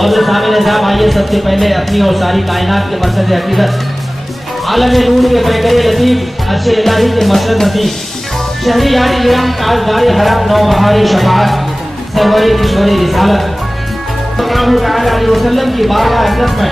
और सामने निजाम आइए सबसे पहले अपनी और सारी कायनात के मकसद हकीकत आलम नूर के पैकर लतीफ अर्श इलाही के मशरद हसीब शहरी यारी इराम ताजदार हरम नौ बहारी शफात सरवरी किशोरी रिसालत सल्लल्लाहु तआला अलैहि वसल्लम की बारगाह अक़दस में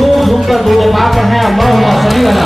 झूम झूम कर दुआ पाक है अल्लाहुम्मा सल्ली अला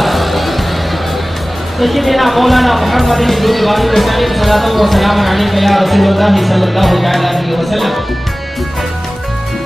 सय्यिदना मौलाना मुहम्मद इब्न वाली वसल्लम सल्लल्लाहु व सलाम। अलैहि या रसूलुल्लाह सल्लल्लाहु अलैहि वसल्लम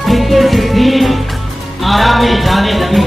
बिनते सिद्दीक आराम जाने नबी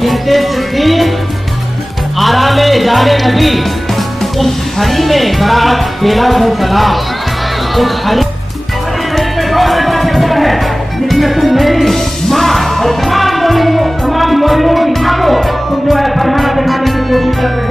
बिनते सिद्दीक आराम जाने नबी उस हरी में बरात बेला सलाम उस हरी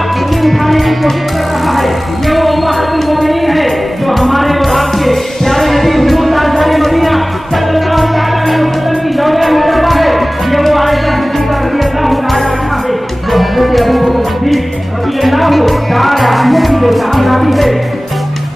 उसे दिखाने की कोशिश कर रहा है ये वो महल मोमिन है जो हमारे और आपके प्यारे नबी हुजूर ताजदार मदीना सल्लल्लाहु अलैहि वसल्लम की जौरे मुजतबा है ये वो आयशा सिद्दीका रज़ी अल्लाह तआला है जो हज़रत अबू बकर सिद्दीक रज़ी अल्लाह तआला अन्हु की जो सामनावी है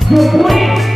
जो पूरी